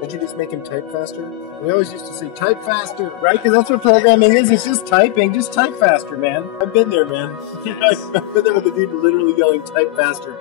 Did you just make him type faster? We always used to say type faster, right? Because that's what programming is. It's just typing. Just type faster, man. I've been there, man. I've been there with the dude literally yelling type faster.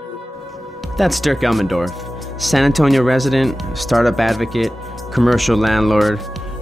That's Dirk Elmendorf, San Antonio resident, startup advocate, commercial landlord,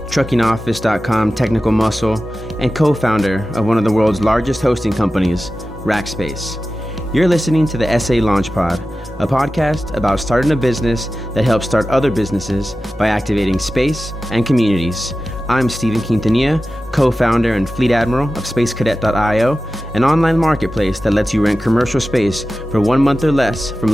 truckingoffice.com technical muscle, and co founder of one of the world's largest hosting companies, Rackspace. You're listening to the SA Launch Pod, a podcast about starting a business that helps start other businesses by activating space and communities. I'm Steven Quintanilla, co founder and fleet admiral of SpaceCadet.io, an online marketplace that lets you rent commercial space for one month or less from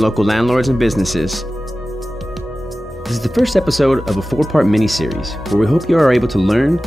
local landlords and businesses. This is the first episode of a four part mini series where we hope you are able to learn,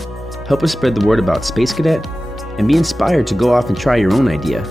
help us spread the word about Space Cadet, and be inspired to go off and try your own idea.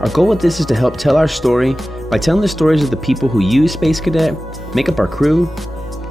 Our goal with this is to help tell our story by telling the stories of the people who use Space Cadet, make up our crew,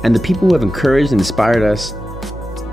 and the people who have encouraged and inspired us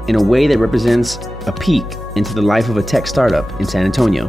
in a way that represents a peek into the life of a tech startup in San Antonio.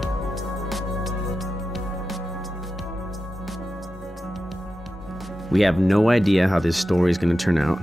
We have no idea how this story is going to turn out.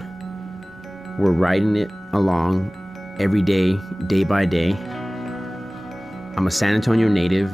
We're writing it along every day, day by day. I'm a San Antonio native,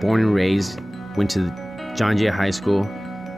born and raised, went to John Jay High School,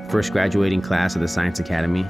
first graduating class of the Science Academy.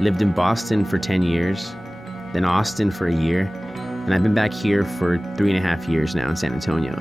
Lived in Boston for 10 years, then Austin for a year, and I've been back here for three and a half years now in San Antonio.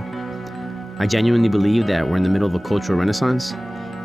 I genuinely believe that we're in the middle of a cultural renaissance,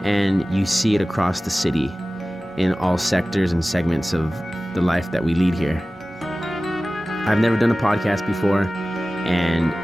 and you see it across the city in all sectors and segments of the life that we lead here. I've never done a podcast before, and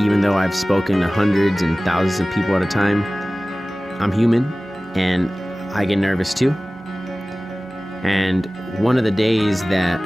even though I've spoken to hundreds and thousands of people at a time, I'm human and I get nervous too. And one of the days that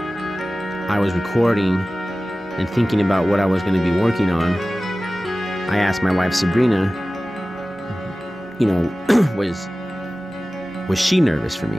I was recording and thinking about what I was going to be working on, I asked my wife Sabrina, you know, was was she nervous for me?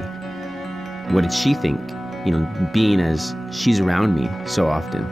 What did she think? You know, being as she's around me so often.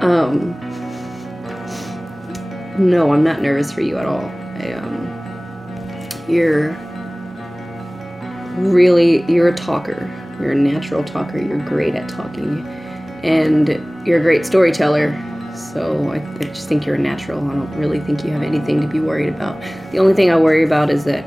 Um, no, I'm not nervous for you at all. I, um, you're really you're a talker. You're a natural talker. You're great at talking, and you're a great storyteller. So I, I just think you're a natural. I don't really think you have anything to be worried about. The only thing I worry about is that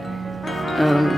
um,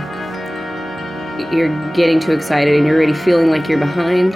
you're getting too excited and you're already feeling like you're behind,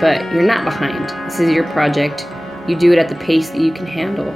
but you're not behind. This is your project. You do it at the pace that you can handle,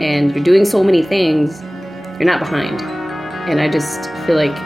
and you're doing so many things. You're not behind, and I just feel like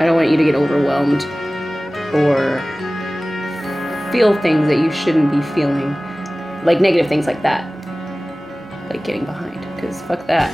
I don't want you to get overwhelmed or feel things that you shouldn't be feeling, like negative things like that, like getting behind. Because fuck that.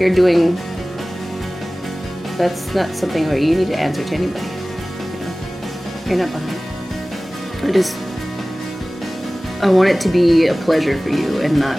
You're doing. That's not something where you need to answer to anybody. You know, you're not behind. I just. I want it to be a pleasure for you and not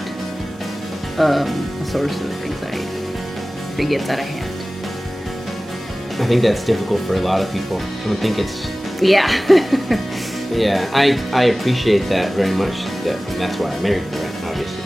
um, a source of anxiety if it gets out of hand. I think that's difficult for a lot of people. I don't think it's. Yeah. Yeah, I, I appreciate that very much. That, and that's why I married her, right? Obviously.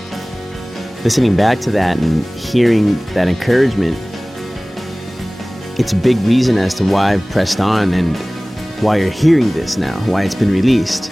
Listening back to that and hearing that encouragement, it's a big reason as to why I've pressed on and why you're hearing this now, why it's been released.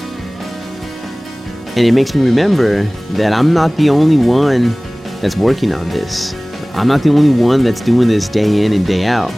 And it makes me remember that I'm not the only one that's working on this. I'm not the only one that's doing this day in and day out.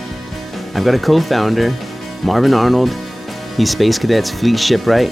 I've got a co founder, Marvin Arnold. He's Space Cadet's fleet shipwright,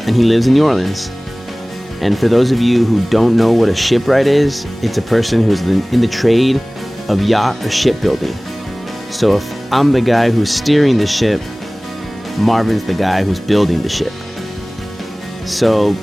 and he lives in New Orleans. And for those of you who don't know what a shipwright is, it's a person who's in the trade of yacht or shipbuilding. So if I'm the guy who's steering the ship, Marvin's the guy who's building the ship. So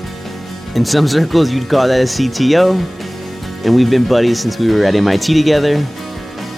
in some circles, you'd call that a CTO. And we've been buddies since we were at MIT together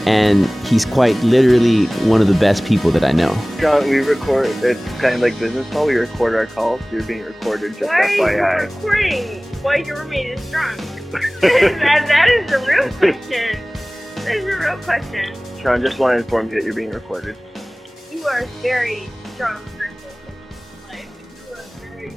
and he's quite literally one of the best people that I know. John, we record. It's kind of like business call. We record our calls. You're being recorded. Just Why FYI. are you recording? Why your roommate is drunk? that, that is a real question. That is a real question. Sean, just want to inform you that you're being recorded. You are a very strong person. Like, you are a very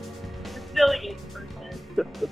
resilient person.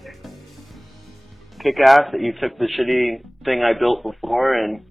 Kick ass that you took the shitty thing I built before and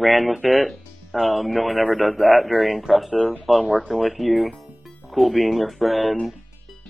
ran with it. Um, no one ever does that. Very impressive. Fun working with you. Cool being your friend.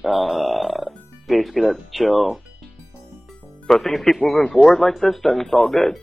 uh, Space Cadets chill. But things keep moving forward like this, then it's all good.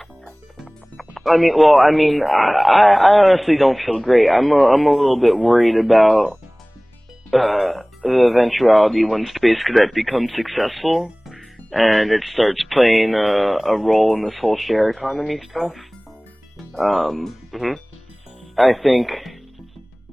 I mean, well, I mean, I, I honestly don't feel great. I'm a, I'm a little bit worried about uh, the eventuality when Space Cadet becomes successful and it starts playing a, a role in this whole share economy stuff. Um, hmm I think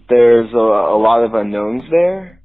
there's a, a lot of unknowns there,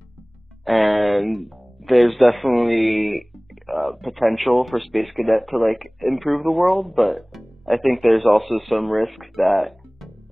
and there's definitely uh, potential for Space Cadet to like improve the world, but I think there's also some risk that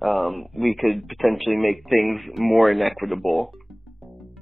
um, we could potentially make things more inequitable.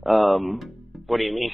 Um, What do you mean?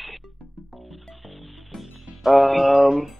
um,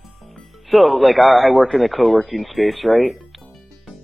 so like I, I work in a co-working space, right?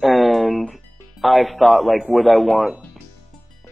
And I've thought like, would I want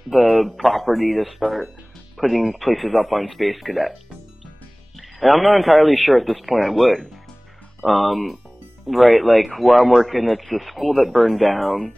the property to start putting places up on Space Cadet? And I'm not entirely sure at this point I would. Um, right, like where I'm working, it's a school that burned down,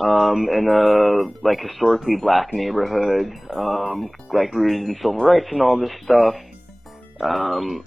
um, in a like historically black neighborhood, um, like rooted in civil rights and all this stuff. Um,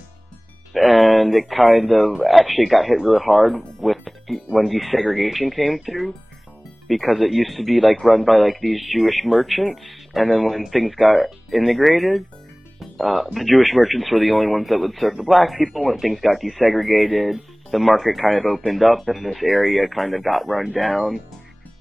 and it kind of actually got hit really hard with when desegregation came through because it used to be like run by like these Jewish merchants, and then when things got integrated, uh, the Jewish merchants were the only ones that would serve the black people. When things got desegregated, the market kind of opened up, and this area kind of got run down.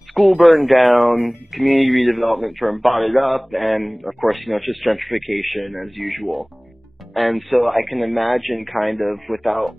School burned down, community redevelopment firm bought it up, and of course, you know, it's just gentrification as usual. And so I can imagine kind of without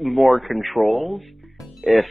more controls, if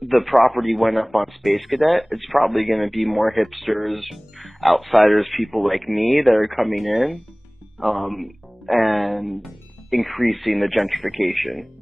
the property went up on Space Cadet, it's probably going to be more hipsters, outsiders, people like me that are coming in, um, and increasing the gentrification.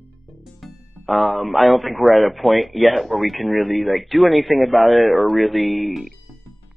Um, I don't think we're at a point yet where we can really like do anything about it, or really,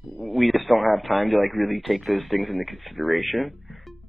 we just don't have time to like really take those things into consideration.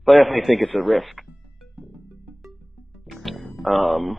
But I definitely think it's a risk. Um,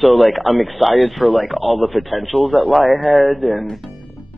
so like I'm excited for like all the potentials that lie ahead, and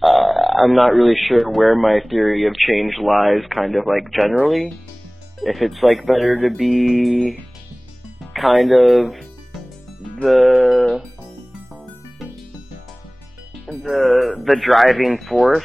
uh, I'm not really sure where my theory of change lies. Kind of like generally, if it's like better to be kind of the the the driving force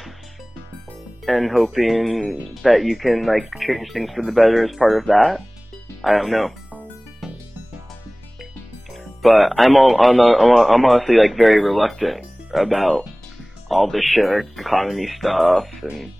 and hoping that you can like change things for the better as part of that. I don't know. But I'm all, on the, I'm, honestly like very reluctant about all this share economy stuff and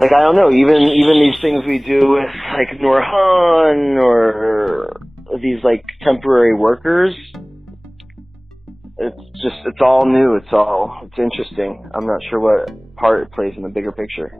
like I don't know, even even these things we do with like Norhan or these like temporary workers, it's just it's all new. It's all it's interesting. I'm not sure what part it plays in the bigger picture.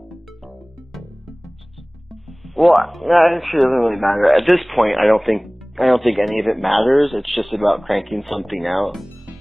Well, it actually doesn't really matter at this point. I don't think I don't think any of it matters. It's just about cranking something out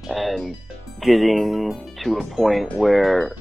and getting to a point where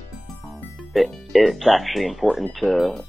it, it's actually important to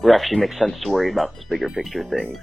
where it actually makes sense to worry about those bigger picture things.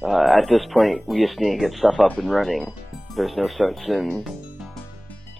Uh, at this point, we just need to get stuff up and running. There's no sense in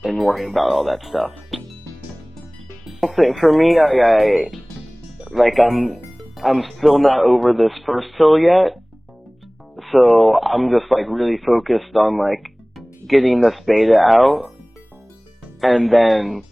in worrying about all that stuff. For me, I, I like I'm I'm still not over this first hill yet, so I'm just like really focused on like getting this beta out, and then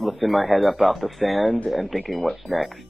lifting my head up out the sand and thinking what's next.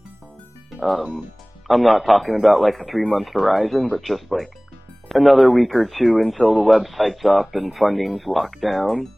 Um, I'm not talking about like a three month horizon, but just like another week or two until the website's up and funding's locked down.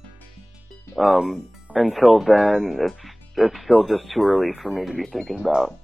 Um, until then, it's it's still just too early for me to be thinking about.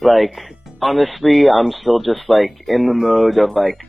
Like honestly, I'm still just like in the mode of like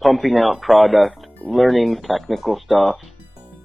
pumping out product, learning technical stuff.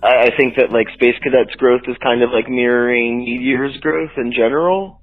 I, I think that like Space Cadet's growth is kind of like mirroring Meteor's growth in general.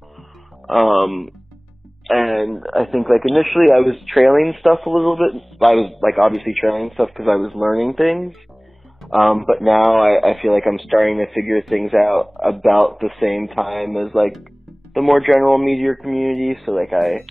Um, and I think like initially I was trailing stuff a little bit. I was like obviously trailing stuff because I was learning things. Um, but now I, I feel like I'm starting to figure things out about the same time as like the more general Meteor community. So like I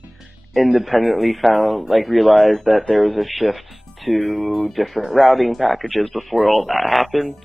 independently found like realized that there was a shift to different routing packages before all that happened.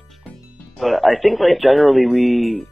But I think like generally we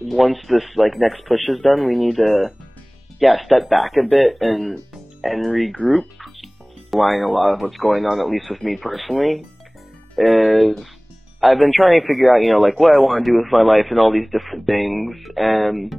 once this like next push is done, we need to yeah, step back a bit and and regroup. Line a lot of what's going on, at least with me personally, is I've been trying to figure out, you know, like what I want to do with my life and all these different things. And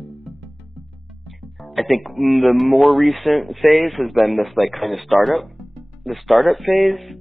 I think the more recent phase has been this like kind of startup, the startup phase.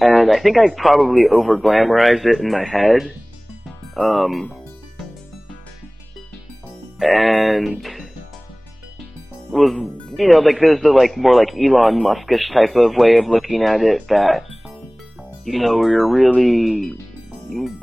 And I think I probably over glamorized it in my head. Um, and was you know like there's the like more like Elon Muskish type of way of looking at it that you know we're really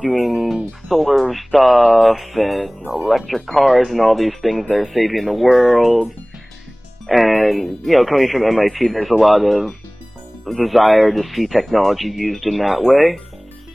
doing solar stuff and electric cars and all these things that are saving the world. And you know coming from MIT there's a lot of desire to see technology used in that way.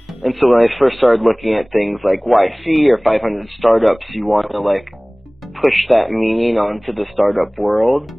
And so when I first started looking at things like YC or 500 startups you want to like push that meaning onto the startup world.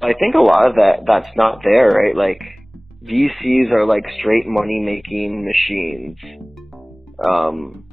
I think a lot of that that's not there, right? Like VCs are like straight money making machines. Um,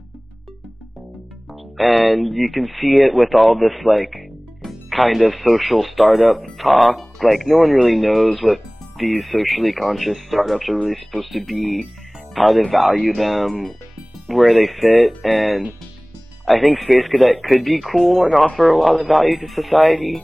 and you can see it with all this like kind of social startup talk. Like no one really knows what these socially conscious startups are really supposed to be, how to value them, where they fit, and I think Space Cadet could be cool and offer a lot of value to society,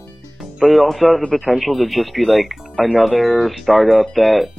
but it also has the potential to just be like another startup that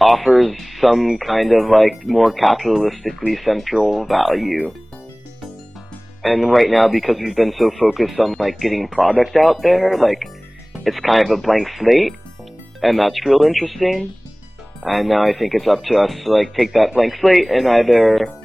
offers some kind of like more capitalistically central value. And right now, because we've been so focused on like getting product out there, like it's kind of a blank slate, and that's real interesting. And now I think it's up to us to like take that blank slate and either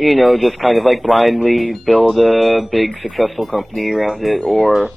you know, just kind of like blindly build a big successful company around it or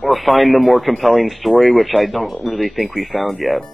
or find the more compelling story, which I don't really think we found yet.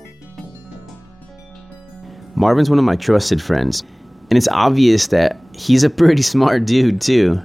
Marvin's one of my trusted friends, and it's obvious that he's a pretty smart dude too.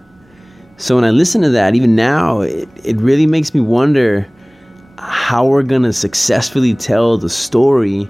So when I listen to that, even now, it, it really makes me wonder how we're gonna successfully tell the story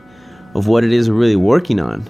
of what it is we're really working on.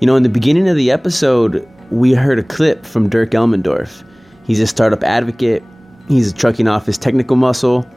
You know, in the beginning of the episode, we heard a clip from Dirk Elmendorf. He's a startup advocate, he's truckingoffice technical muscle,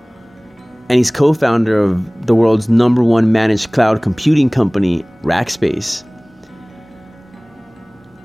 and he's co founder of the world's number one managed cloud computing company, Rackspace.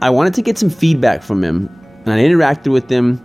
I wanted to get some feedback from him, and I interacted with him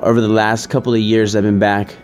over the last couple of years I've been back.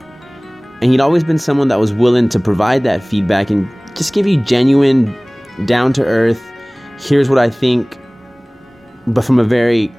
And he'd always been someone that was willing to provide that feedback and just give you genuine, down to earth, here's what I think but from a very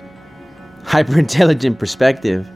hyper intelligent perspective.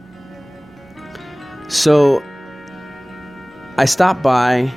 So I stopped by,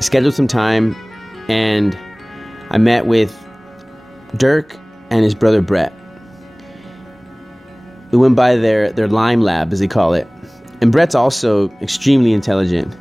scheduled some time, and I met with Dirk and his brother Brett. We went by their, their Lime Lab, as they call it. And Brett's also extremely intelligent.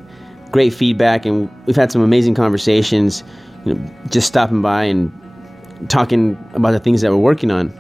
Great feedback, and we've had some amazing conversations, you know, just stopping by and talking about the things that we're working on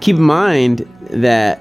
keep in mind that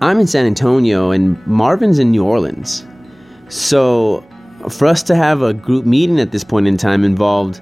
I'm in San Antonio and Marvin's in New Orleans. So for us to have a group meeting at this point in time involved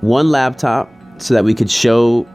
one laptop so that we could show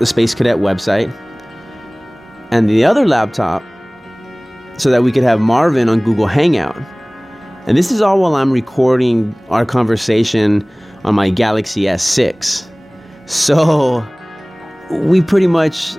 the Space Cadet website, and the other laptop so that we could have Marvin on Google Hangout. And this is all while I'm recording our conversation on my Galaxy S6. So we pretty much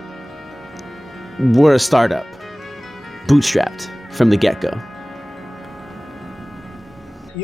we're a startup, bootstrapped from the get go.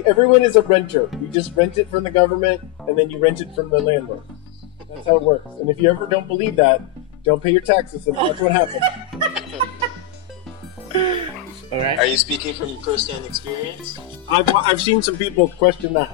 Everyone is a renter. You just rent it from the government and then you rent it from the landlord. That's how it works. And if you ever don't believe that, don't pay your taxes and watch what happens. All right. Are you speaking from first-hand experience? I've, I've seen some people question that.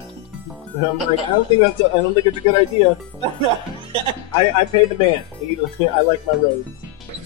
I'm like, I don't think that's. I don't think it's a good idea. I, I pay the man. I like my roads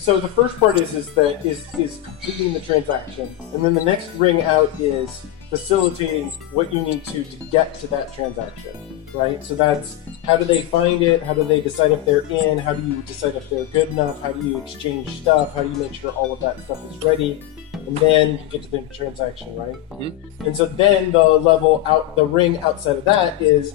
so the first part is is that is is completing the transaction, and then the next ring out is facilitating what you need to to get to that transaction, right? So that's how do they find it? How do they decide if they're in? How do you decide if they're good enough? How do you exchange stuff? How do you make sure all of that stuff is ready? And then you get to the transaction, right? Mm-hmm. And so then the level out, the ring outside of that is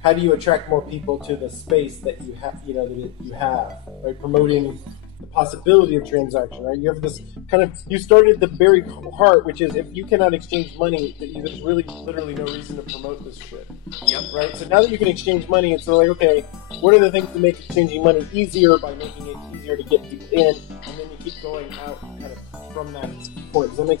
how do you attract more people to the space that you have, you know, that you have, right? Promoting the possibility of transaction, right? You have this kind of you started the very heart, which is if you cannot exchange money, that there's really literally no reason to promote this shit. Yep. Right. So now that you can exchange money, it's like okay, what are the things to make exchanging money easier by making it easier to get people in, and then you keep going out kind of from that point. Does that make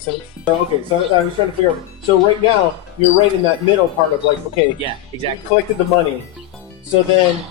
sense? So, okay. So uh, I was trying to figure out. So right now you're right in that middle part of like okay, Yeah, you exactly. collected the money. So then,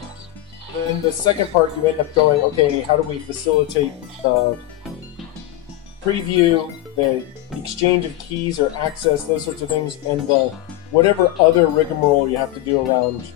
then the second part, you end up going, okay, how do we facilitate the preview, the exchange of keys or access, those sorts of things, and the whatever other rigmarole you have to do around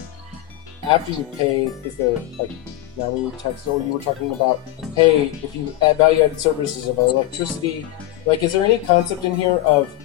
after you pay. Is there like now we need text, or you were talking about, hey, if you add value-added services of electricity, like, is there any concept in here of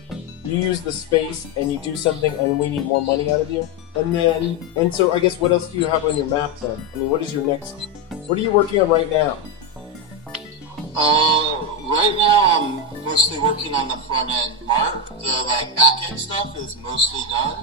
you use the space and you do something and we need more money out of you and then and so i guess what else do you have on your map then i mean what is your next what are you working on right now Uh, right now I'm mostly working on the front end. Mark, the like back end stuff is mostly done.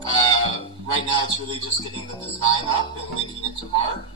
Uh, right now it's really just getting the design up and linking it to Mark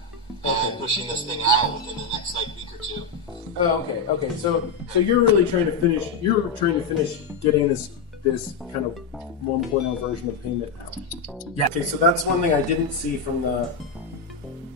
and pushing this thing out within the next like week or two. oh okay okay so so you're really trying to finish you're trying to finish getting this this kind of 1.0 version of payment out Yeah. okay so that's one thing i didn't see from the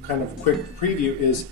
kind of quick preview is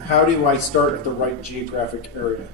how do i start at the right geographic area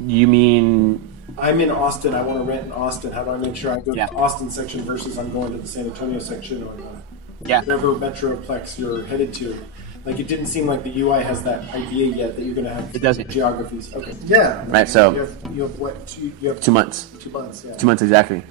You mean I'm in Austin. I want to rent in Austin. How do I make sure I go Yeah. to the Austin section versus I'm going to the San Antonio section or the Yeah. whatever metroplex you're headed to? Like it didn't seem like the UI has that idea yet that you're going to have It doesn't. geographies. Okay. Yeah. Right, so- you have, you have what? Two, you have two months? Two months. Yeah. Two months exactly.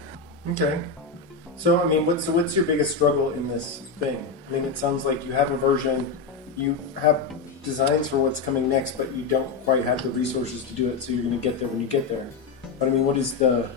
Okay. So I mean, what, so what's your biggest struggle in this thing? I mean, it sounds like you have a version, you have designs for what's coming next, but you don't quite have the resources to do it. So you're going to get there when you get there. But I mean, what is the?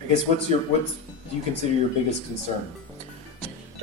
I guess what's your what's do you consider your biggest concern?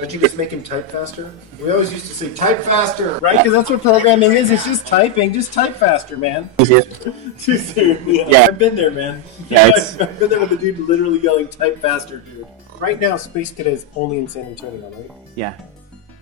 Don't you just make him type faster? We always used to say type faster, right? Because that's what programming is. It's just typing. Just type faster, man. Too soon. Yeah. Yeah. I've been there, man. Yeah, it's- I've been there with the dude literally yelling "type faster," dude. Right now, Space Cadet is only in San Antonio, right? Yeah.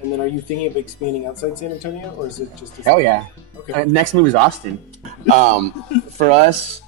And then, are you thinking of expanding outside San Antonio, or is it just? A Hell yeah. Okay. Uh, next move is Austin. Um, for us,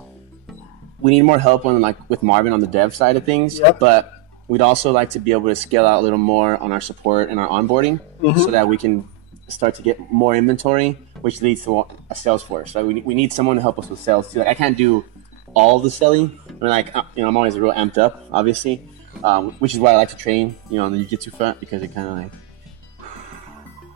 we need more help on like with Marvin on the dev side of things. Yep. But we'd also like to be able to scale out a little more on our support and our onboarding, Mm-hmm. so that we can start to get more inventory, which leads to a sales force. Right? We, need- we need someone to help us with sales too. Like I can't do all the selling. I mean, like uh, you know, I'm always real amped up, obviously, um, which is why I like to train, you know, on the jiu-jitsu front because it kind of like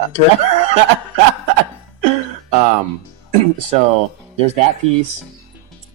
um, so there's that piece,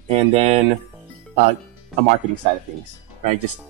and then uh, a marketing side of things, right? Just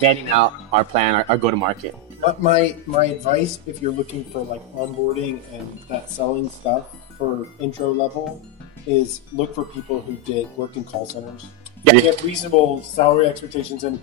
vetting out our plan, our, our go-to-market. My- My my advice, if you're looking for like onboarding and that selling stuff for intro level, is look for people who did work in call centers. Yeah. They have reasonable salary expectations, and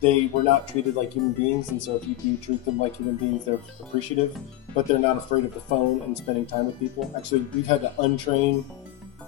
they were not treated like human beings. And so, if you do treat them like human beings, they're appreciative, but they're not afraid of the phone and spending time with people. Actually, we've had to untrain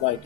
like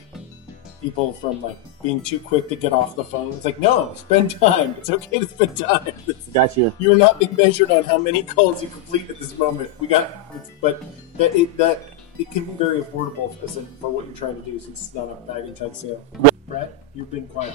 people from like being too quick to get off the phone. It's like, no, spend time. It's okay to spend time. It's- Got you. you are not being measured on how many calls you complete at this moment. We got, it's, but that it, that it can be very affordable as in, for what you're trying to do, since it's not a bag and tag sale. Brett, you've been quiet.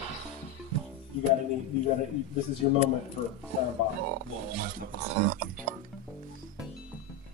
You got any? You got any? This is your moment for uh, sound bomb. Well, my stuff is in the future.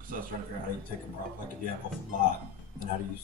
So I was trying to figure out how you take a prop, like if you have a lot, then how do you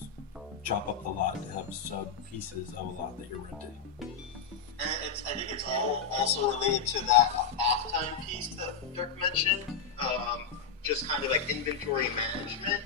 chop up the lot to have sub pieces of a lot that you're renting? And it's, I think it's all also related to that off time piece that Dirk mentioned. Um, just kind of like inventory management.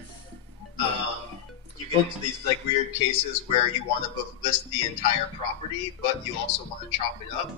Um, you get into these like weird cases where you want to both list the entire property, but you also want to chop it up.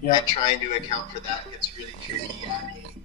Yeah. And trying to account for that gets really tricky adding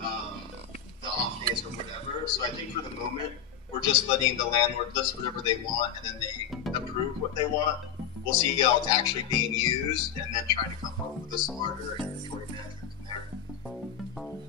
um, the off days or whatever. So I think for the moment, we're just letting the landlord list whatever they want and then they approve what they want. We'll see how it's actually being used and then try to come up with a smarter inventory management from there.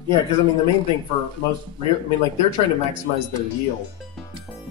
Yeah, because I mean, the main thing for most, real, I mean, like they're trying to maximize their yield.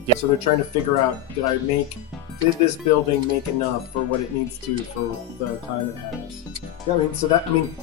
Yeah. So they're trying to figure out, did I make, did this building make enough for what it needs to for the time it has? I mean, so that, I mean,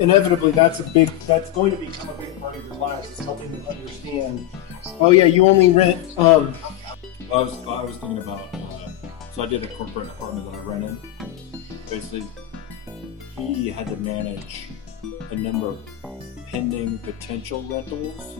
inevitably, that's a big, that's going to become a big part of your lives is helping them understand. Oh yeah, you only rent, um, I was I was thinking about. Uh, so I did a corporate apartment that I rented. Basically, he had to manage a number of pending potential rentals,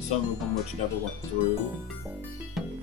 some of them which never went through.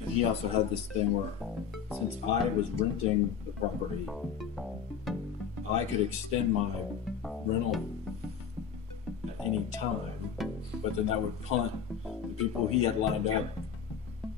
And he also had this thing where, since I was renting the property, I could extend my rental at any time, but then that would punt the people he had lined up,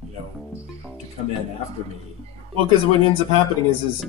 you know, to come in after me. Well, because what ends up happening is, is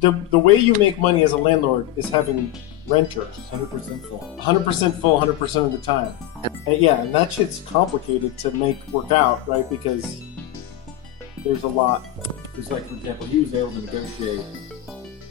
the the way you make money as a landlord is having renters, 100% full. 100% full, 100% of the time. And yeah, and that shit's complicated to make work out, right? Because there's a lot. Just like, for example, he was able to negotiate,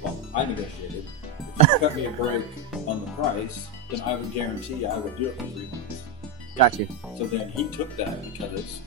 well, I negotiated. If you cut me a break on the price, then I would guarantee I would do it for three months. Gotcha. So then he took that because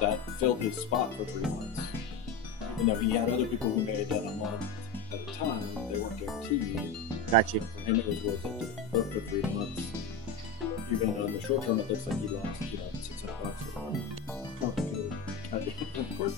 that filled his spot for three months. Even though he had other people who made it done a month at a time, they weren't guaranteed. Gotcha. For him, it was worth it to work for three months. Even on the short term, it looks like he lost, you know, 600 bucks or. Complicated. I did. Of course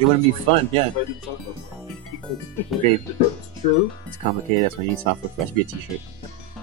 it wouldn't be fun, yeah. If I did software for it. Great. It's true. It's complicated. That's why you need software for. That should be a t-shirt.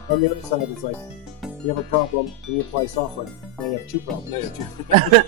On the other side, it's like you have a problem and you apply software. Now you have two problems. Yeah.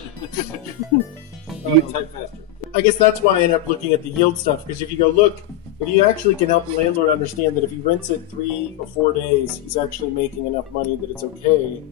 You Um, type faster. I guess that's why I end up looking at the yield stuff because if you go look, if you actually can help the landlord understand that if he rents it three or four days, he's actually making enough money that it's okay,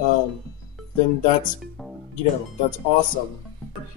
um, then that's you know that's awesome.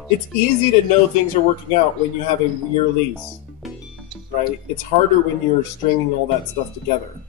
It's easy to know things are working out when you have a year lease, right? It's harder when you're stringing all that stuff together.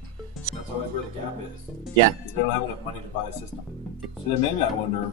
That's always where the gap is. Yeah. Because they don't have enough money to buy a system. So then maybe I wonder,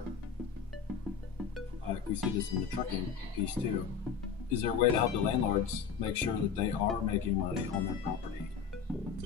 like we see this in the trucking piece too, is there a way to help the landlords make sure that they are making money on their property?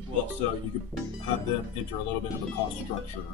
Well, so you could have them enter a little bit of a cost structure,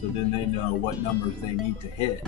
so then they know what numbers they need to hit.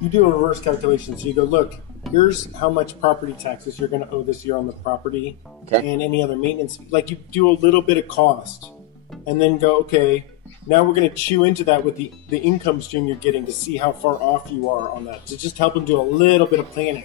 You do a reverse calculation. So you go, look, here's how much property taxes you're going to owe this year on the property Okay. and any other maintenance. Like you do a little bit of cost and then go, okay, now we're going to chew into that with the, the income stream you're getting to see how far off you are on that. To just help them do a little bit of planning.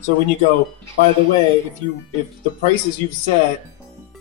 So when you go, by the way, if you if the prices you've set,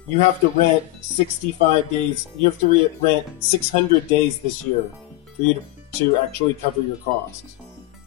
you have to rent 65 days. You have to re- rent 600 days this year for you to, to actually cover your costs.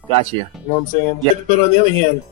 Gotcha. You know what I'm saying? Yeah. But, but on the other hand,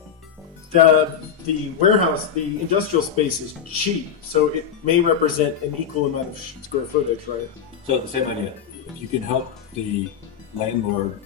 the the warehouse, the industrial space is cheap, so it may represent an equal amount of square footage, right? So the same idea. If you can help the landlord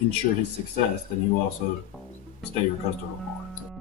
ensure his success, then you also stay your customer more.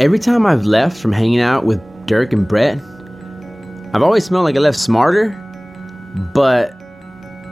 Every time I've left from hanging out with Dirk and Brett, I've always felt like I left smarter, but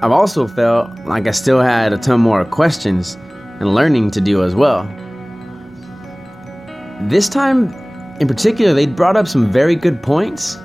I've also felt like I still had a ton more questions and learning to do as well. This time in particular, they brought up some very good points,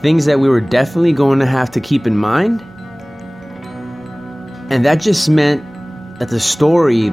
things that we were definitely going to have to keep in mind. And that just meant that the story,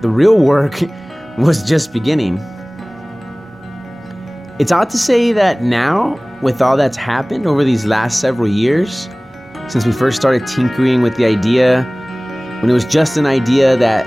the real work, was just beginning. It's odd to say that now, with all that's happened over these last several years, since we first started tinkering with the idea, when it was just an idea that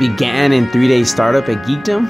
began in three day startup at Geekdom,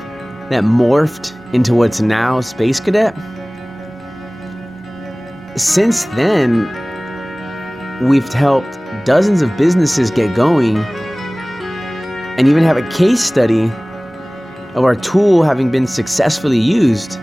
that morphed into what's now Space Cadet. Since then, we've helped dozens of businesses get going and even have a case study of our tool having been successfully used.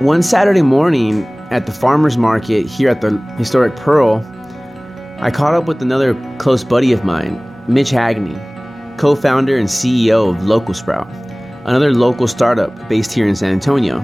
One Saturday morning at the farmer's market here at the historic Pearl, I caught up with another close buddy of mine, Mitch Hagney, co founder and CEO of Local Sprout, another local startup based here in San Antonio.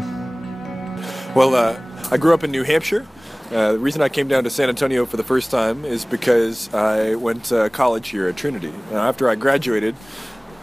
Well, uh, I grew up in New Hampshire. Uh, the reason I came down to San Antonio for the first time is because I went to college here at Trinity. And after I graduated,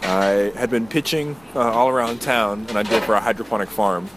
I had been pitching uh, all around town, and I did for a hydroponic farm.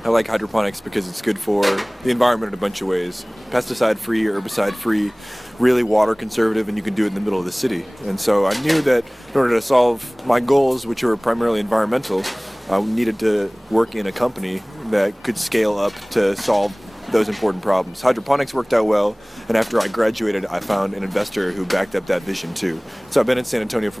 I like hydroponics because it's good for the environment in a bunch of ways. Pesticide free, herbicide free, really water conservative, and you can do it in the middle of the city. And so I knew that in order to solve my goals, which were primarily environmental, I needed to work in a company that could scale up to solve those important problems. Hydroponics worked out well, and after I graduated, I found an investor who backed up that vision too. So I've been in San Antonio for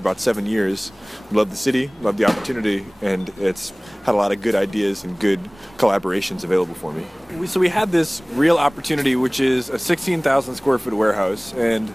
about seven years. Love the city, love the opportunity, and it's had a lot of good ideas and good collaborations available for me. So we had this real opportunity, which is a 16,000 square foot warehouse, and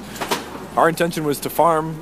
our intention was to farm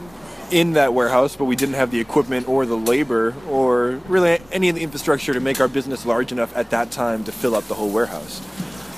in that warehouse, but we didn't have the equipment or the labor or really any of the infrastructure to make our business large enough at that time to fill up the whole warehouse.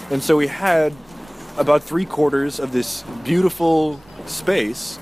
And so we had about three quarters of this beautiful space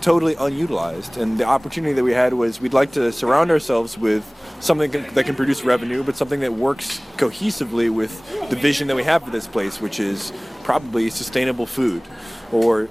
totally unutilized. And the opportunity that we had was we'd like to surround ourselves with something that can produce revenue, but something that works cohesively with the vision that we have for this place, which is probably sustainable food or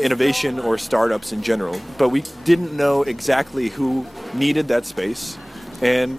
innovation or startups in general. But we didn't know exactly who needed that space. And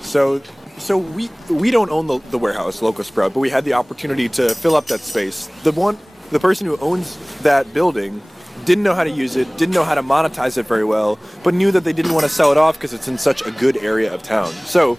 so so we we don't own the, the warehouse, Local Sprout, but we had the opportunity to fill up that space. The one the person who owns that building didn't know how to use it, didn't know how to monetize it very well, but knew that they didn't want to sell it off because it's in such a good area of town. So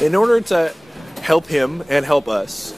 in order to help him and help us,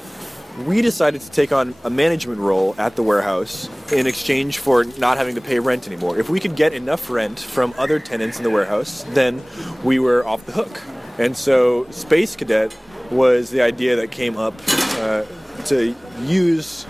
we decided to take on a management role at the warehouse in exchange for not having to pay rent anymore. If we could get enough rent from other tenants in the warehouse, then we were off the hook. And so Space Cadet was the idea that came up uh, to use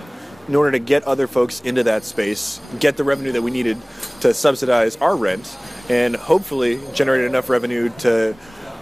in order to get other folks into that space, get the revenue that we needed to subsidize our rent, and hopefully generate enough revenue to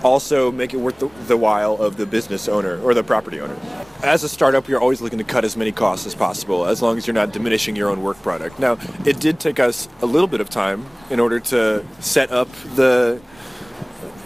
also make it worth the, the, while of the business owner or the property owner. As a startup, you're always looking to cut as many costs as possible, as long as you're not diminishing your own work product. Now, it did take us a little bit of time in order to set up the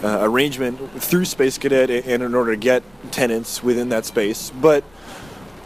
uh, arrangement through Space Cadet and in order to get tenants within that space, but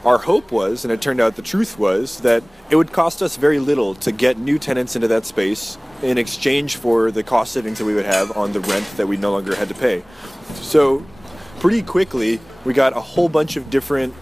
our hope was, and it turned out the truth was, that it would cost us very little to get new tenants into that space in exchange for the cost savings that we would have on the rent that we no longer had to pay. So, pretty quickly, we got a whole bunch of different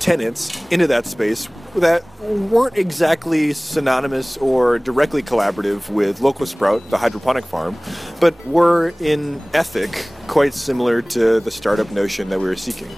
tenants into that space that weren't exactly synonymous or directly collaborative with Local Sprout, the hydroponic farm, but were in ethic quite similar to the startup notion that we were seeking.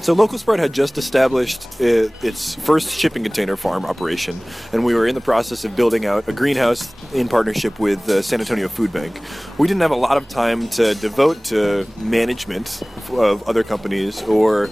So Local Sprout had just established its first shipping container farm operation, and we were in the process of building out a greenhouse in partnership with the San Antonio Food Bank. We didn't have a lot of time to devote to management of other companies or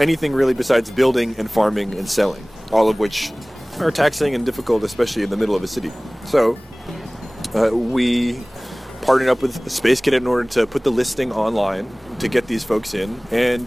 anything really besides building and farming and selling, all of which are taxing and difficult, especially in the middle of a city. So uh, we partnered up with Space Cadet in order to put the listing online to get these folks in. And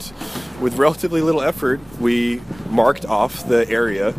with relatively little effort, we marked off the area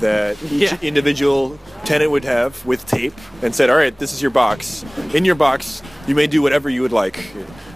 that each yeah. individual tenant would have with tape and said, "All right, this is your box. In your box, you may do whatever you would like.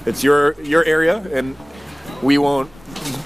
It's your your area, and we won't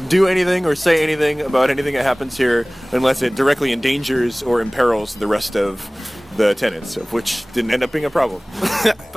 do anything or say anything about anything that happens here unless it directly endangers or imperils the rest of the tenants, which didn't end up being a problem.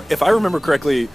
if I remember correctly,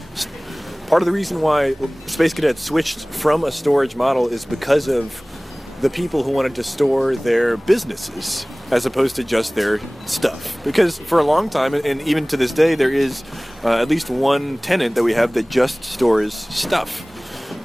part of the reason why Space Cadet switched from a storage model is because of the people who wanted to store their businesses as opposed to just their stuff. Because for a long time, and even to this day, there is uh, at least one tenant that we have that just stores stuff.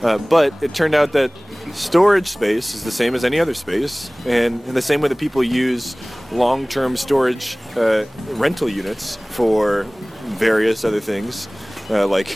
Uh, but it turned out that storage space is the same as any other space, and in the same way that people use long-term storage uh, rental units for various other things, uh, like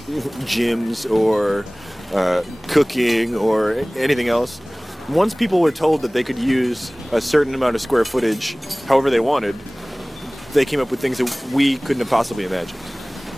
gyms or uh, cooking or anything else. Once people were told that they could use a certain amount of square footage however they wanted, they came up with things that we couldn't have possibly imagined.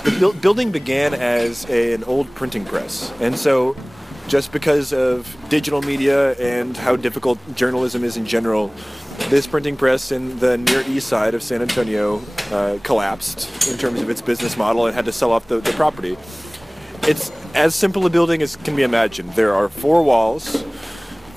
The building began as a, an old printing press, and so just because of digital media and how difficult journalism is in general, this printing press in the near east side of San Antonio uh, collapsed in terms of its business model and had to sell off the, the property. It's as simple a building as can be imagined. There are four walls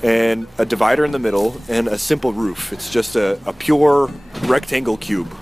and a divider in the middle and a simple roof. It's just a, a pure rectangle cube.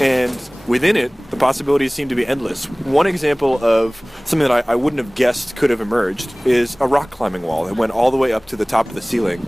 And within it, the possibilities seem to be endless. One example of something that I, I, wouldn't have guessed could have emerged is a rock climbing wall that went all the way up to the top of the ceiling.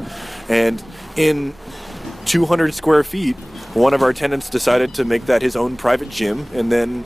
And in 200 square feet, one of our tenants decided to make that his own private gym and then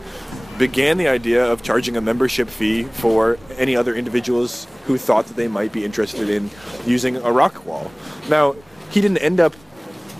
began the idea of charging a membership fee for any other individuals who thought that they might be interested in using a rock wall. Now, he didn't end up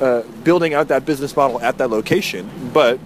uh, building out that business model at that location, but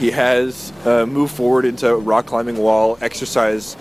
he has uh, moved forward into rock climbing wall exercise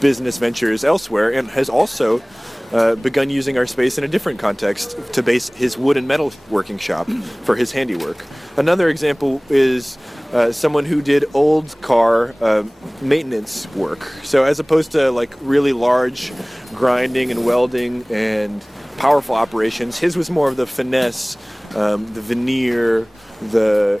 business ventures elsewhere and has also uh, begun using our space in a different context to base his wood and metal working shop for his handiwork. Another example is uh, someone who did old car uh, maintenance work. So as opposed to like really large grinding and welding and powerful operations, his was more of the finesse, um, the veneer, the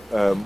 um,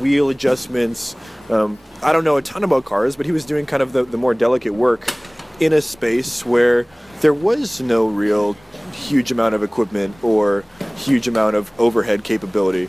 wheel adjustments. Um, I don't know a ton about cars, but he was doing kind of the, the more delicate work in a space where there was no real huge amount of equipment or huge amount of overhead capability.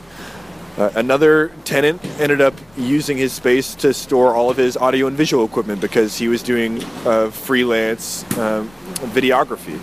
Uh, another tenant ended up using his space to store all of his audio and visual equipment because he was doing uh, freelance um, videography.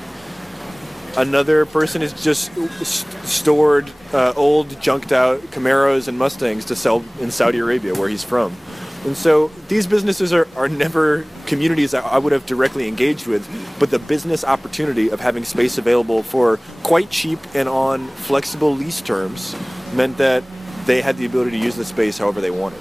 Another person has just st- stored uh, old, junked out Camaros and Mustangs to sell in Saudi Arabia, where he's from. And so these businesses are, are never communities that I would have directly engaged with, but the business opportunity of having space available for quite cheap and on flexible lease terms meant that they had the ability to use the space however they wanted.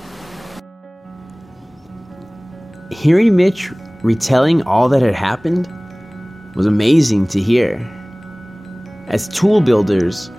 Hearing Mitch retelling all that had happened was amazing to hear. As tool builders,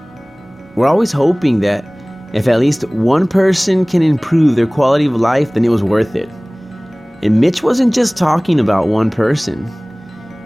we're always hoping that if at least one person can improve their quality of life, then it was worth it. And Mitch wasn't just talking about one person,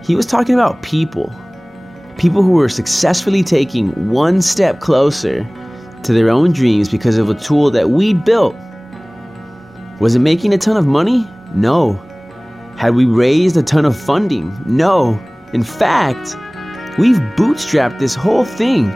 he was talking about people. People who were successfully taking one step closer to their own dreams because of a tool that we built. Was it making a ton of money? No. Had we raised a ton of funding? No. In fact, we've bootstrapped this whole thing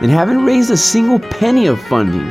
and haven't raised a single penny of funding.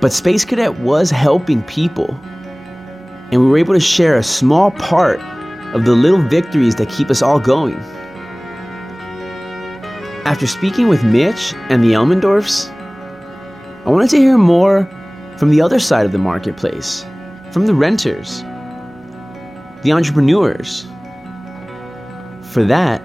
But Space Cadet was helping people, and we were able to share a small part of the little victories that keep us all going. After speaking with Mitch and the Elmendorfs, I wanted to hear more from the other side of the marketplace, from the renters, the entrepreneurs. For that,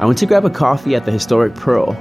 I went to grab a coffee at the historic Pearl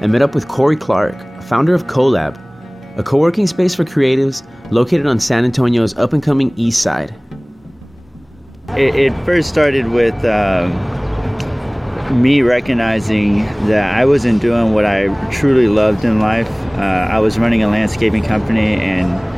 and met up with Corey Clark, founder of CoLab, a co working space for creatives located on San Antonio's up and coming east side. It, it first started with um, me recognizing that I wasn't doing what I truly loved in life. Uh, I was running a landscaping company and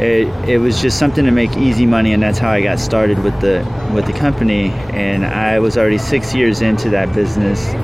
it, it was just something to make easy money and that's how I got started with the with the company. And I was already six years into that business.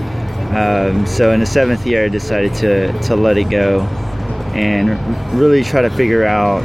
Um, so in the seventh year I decided to, to let it go and really try to figure out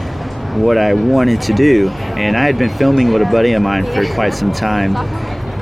what I wanted to do. And I had been filming with a buddy of mine for quite some time.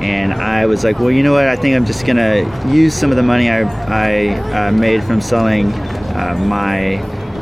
And I was like well you know what? I think I'm just gonna use some of the money I, I uh, made from selling uh, my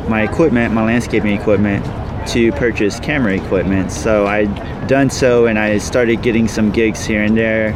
my equipment my landscaping equipment to purchase camera equipment. So I'd done so, and I started getting some gigs here and there.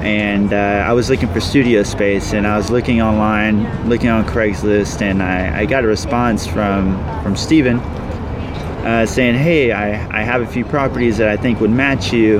And uh, I was looking for studio space, and I was looking online, looking on Craigslist, and I, I got a response from from Steven uh, saying, "Hey, I, I have a few properties that I think would match you,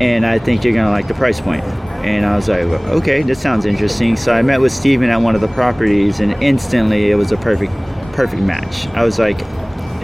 and I think you're gonna like the price point." And I was like, "Okay, this sounds interesting." So I met with Steven at one of the properties, and instantly it was a perfect perfect match. I was like,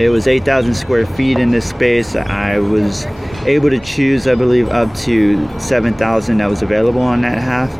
it was 8,000 square feet in this space. I was able to choose, I believe, up to 7,000 that was available on that half.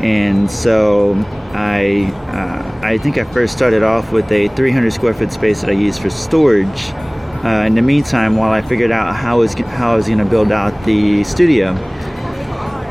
And so I, uh, I think I first started off with a 300 square foot space that I used for storage. Uh, in the meantime, while I figured out how I was, how I was going to build out the studio.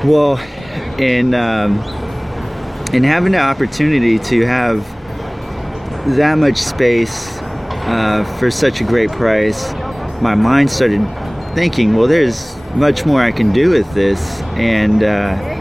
Well, in um, in having the opportunity to have that much space uh, for such a great price, my mind started thinking, well, there's much more I can do with this. And, uh,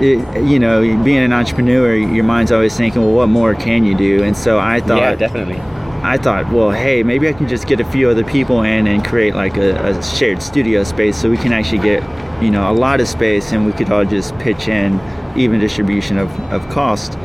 it, you know, being an entrepreneur, your mind's always thinking, well, what more can you do? And so I thought, yeah, definitely. I thought, well, hey, maybe I can just get a few other people in and create like a, a shared studio space so we can actually get, you know, a lot of space and we could all just pitch in even distribution of, of cost.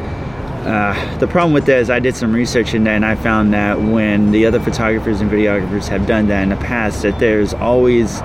Uh, the problem with that is I did some research in that and I found that when the other photographers and videographers have done that in the past that there's always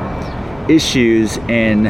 issues in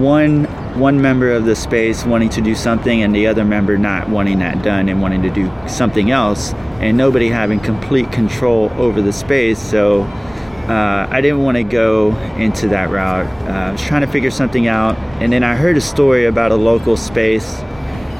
one one member of the space wanting to do something and the other member not wanting that done and wanting to do something else, and nobody having complete control over the space. So uh, I didn't want to go into that route. Uh, I was trying to figure something out, and then I heard a story about a local space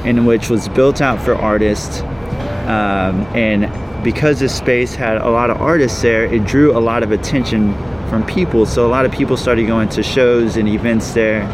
in which was built out for artists, um, and because this space had a lot of artists there, it drew a lot of attention from people. So a lot of people started going to shows and events there.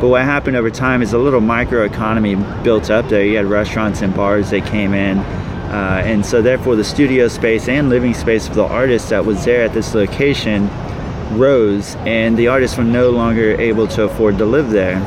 But what happened over time is a little microeconomy built up there. You had restaurants and bars that came in. Uh, and so therefore the studio space and living space for the artists that was there at this location rose and the artists were no longer able to afford to live there.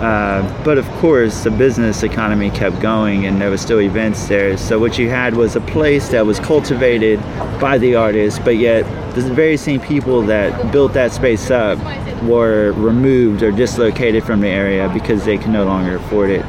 Uh, but of course, the business economy kept going and there were still events there. So, what you had was a place that was cultivated by the artists, but yet the very same people that built that space up were removed or dislocated from the area because they could no longer afford it.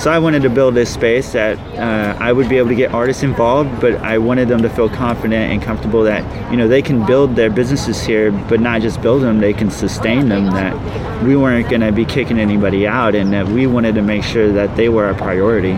So I wanted to build this space that uh, I would be able to get artists involved, but I wanted them to feel confident and comfortable that you know they can build their businesses here, but not just build them; they can sustain them. That we weren't going to be kicking anybody out, and that we wanted to make sure that they were a priority.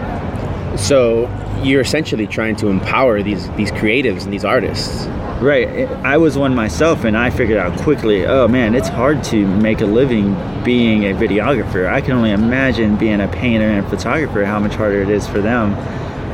So you're essentially trying to empower these these creatives and these artists. Right. I was one myself, and I figured out quickly. Oh man, it's hard to make a living being a videographer. I can only imagine being a painter and a photographer. How much harder it is for them.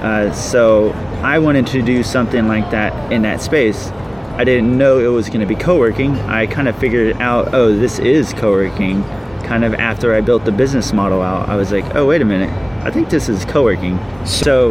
Uh, so I wanted to do something like that in that space. I didn't know it was going to be co-working. I kind of figured out, oh, this is co-working. Kind of after I built the business model out, I was like, oh, wait a minute, I think this is co-working. So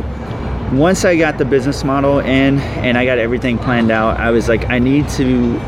once I got the business model in and I got everything planned out, I was like, I need to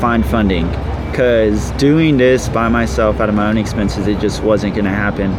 find funding because doing this by myself out of my own expenses, it just wasn't going to happen.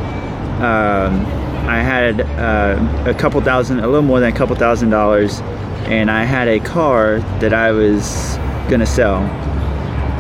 Um, I had uh, a couple thousand, a little more than a couple thousand dollars, and I had a car that I was going to sell.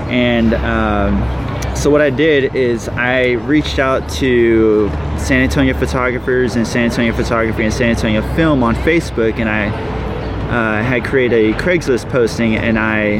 And um, so what I did is I reached out to San Antonio photographers and San Antonio photography and San Antonio film on Facebook, and I uh, had created a Craigslist posting, and I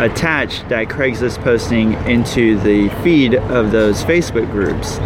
attached that Craigslist posting into the feed of those Facebook groups.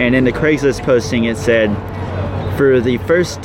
And in the Craigslist posting, it said, for the first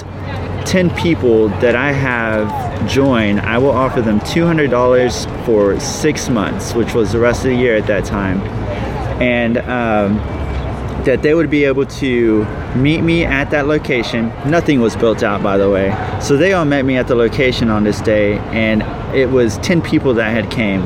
10 people that I have join, I will offer them $200 for six months, which was the rest of the year at that time and um, that they would be able to meet me at that location. Nothing was built out, by the way. So they all met me at the location on this day, and it was 10 people that had came.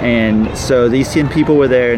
And so these 10 people were there,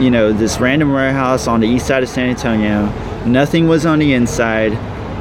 you know, this random warehouse on the east side of San Antonio. Nothing was on the inside.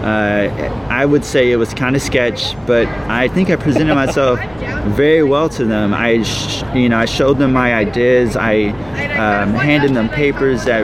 Uh, I would say it was kind of sketch, but I think I presented myself very well to them. I, sh- you know, I showed them my ideas. I um, handed them papers that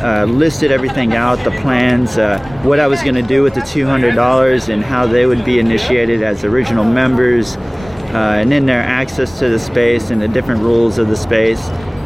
uh, listed everything out, the plans, uh, what I was going to do with the $200, and how they would be initiated as original members, uh, and then their access to the space and the different rules of the space.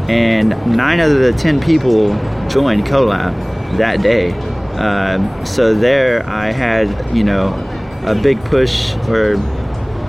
And nine out of the ten people joined CoLab that day. Um, so there, I had, you know, a big push or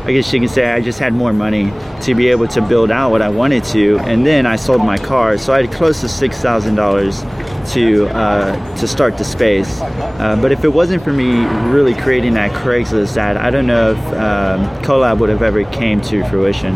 I guess you can say I just had more money to be able to build out what I wanted to, and then I sold my car, so I had close to six thousand dollars to uh, to start the space. Uh, but if it wasn't for me really creating that Craigslist ad, I don't know if um, CoLab would have ever came to fruition.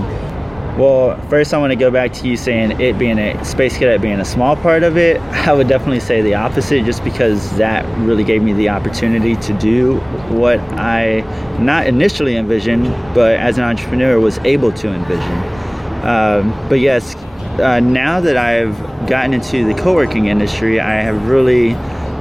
Well, first I want to go back to you saying it being a space cadet being a small part of it. I would definitely say the opposite, just because that really gave me the opportunity to do what I not initially envisioned, but as an entrepreneur was able to envision. Um, but yes, uh, now that I've gotten into the co-working industry, I have really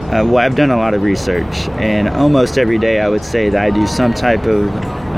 uh, well, I've done a lot of research, and almost every day I would say that I do some type of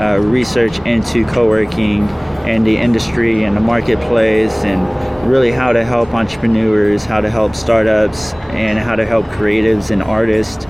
uh, research into co-working and the industry and the marketplace, and really how to help entrepreneurs, how to help startups, and how to help creatives and artists.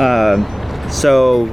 Uh, so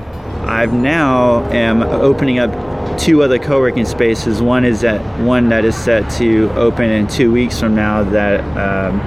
I've now am opening up two other co-working spaces. One is that one that is set to open in two weeks from now. That um,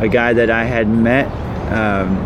a guy that I had met um,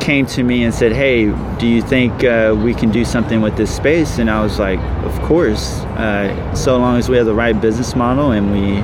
came to me and said, "Hey, do you think uh, we can do something with this space?" And I was like, "Of course, uh, so long as we have the right business model and we."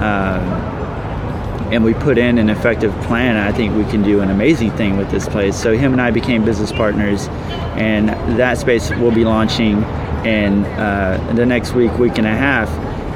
Uh, and we put in an effective plan, I think we can do an amazing thing with this place. So him and I became business partners, and that space will be launching in uh, the next week, week and a half.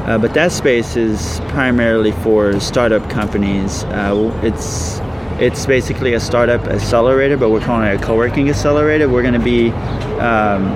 Uh, but that space is primarily for startup companies. Uh, it's it's basically a startup accelerator, but we're calling it a co-working accelerator. We're going to be um,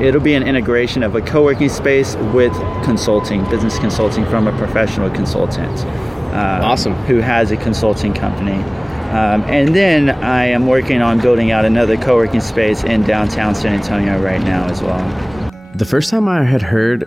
it'll be an integration of a co-working space with consulting, business consulting from a professional consultant. Uh, Awesome. Who has a consulting company. Um, and then I am working on building out another co-working space in downtown San Antonio right now as well. The first time I had heard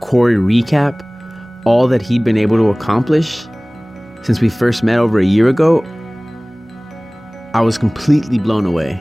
Corey recap all that he'd been able to accomplish since we first met over a year ago, I was completely blown away.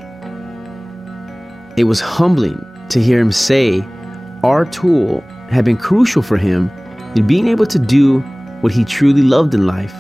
It was humbling to hear him say our tool had been crucial for him in being able to do what he truly loved in life.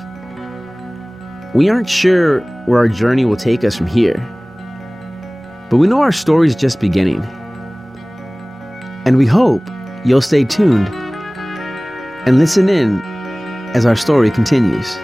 We aren't sure where our journey will take us from here, but we know our story is just beginning. And we hope you'll stay tuned and listen in as our story continues.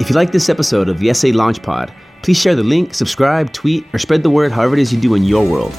If you like this episode of the SA Launch Pod, please share the link, subscribe, tweet, or spread the word however it is you do in your world.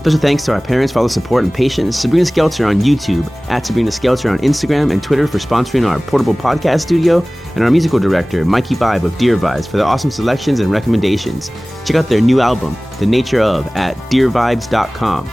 Special thanks to our parents for all the support and patience, Sabrina Skelter on YouTube, at Sabrina Skelter on Instagram and Twitter for sponsoring our portable podcast studio, and our musical director, Mikey Vibe of Deer Vibes, for their awesome selections and recommendations. Check out their new album, The Nature of, at deervibes.com.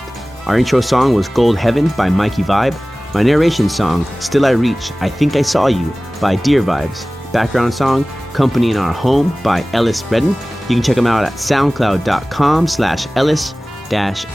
Our intro song was Gold Heaven by Mikey Vibe. My narration song, Still I Reach, I Think I Saw You by Deer Vibes. Background song, Company in Our Home by Ellis Redden. You can check them out at soundcloud.com slash Ellis dash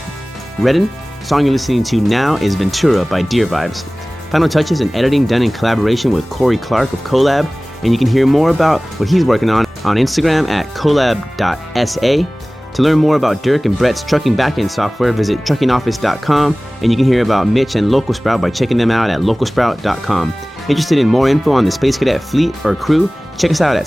Redden. Song you're listening to now is Ventura by Deer Vibes. Final touches and editing done in collaboration with Corey Clark of Colab, and you can hear more about what he's working on on Instagram at collab.sa. To learn more about Dirk and Brett's trucking backend software, visit truckingoffice.com, and you can hear about Mitch and Local Sprout by checking them out at localsprout.com. Interested in more info on the Space Cadet fleet or crew? Check us out at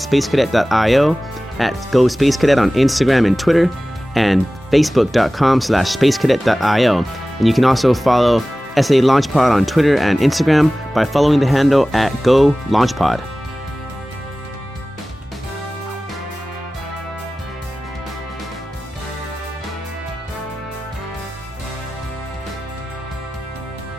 spacecadet.io, at Go Space Cadet on Instagram and Twitter, and facebook.com slash spacecadet.io. And you can also follow SA Launchpod on Twitter and Instagram by following the handle at Go Launchpod.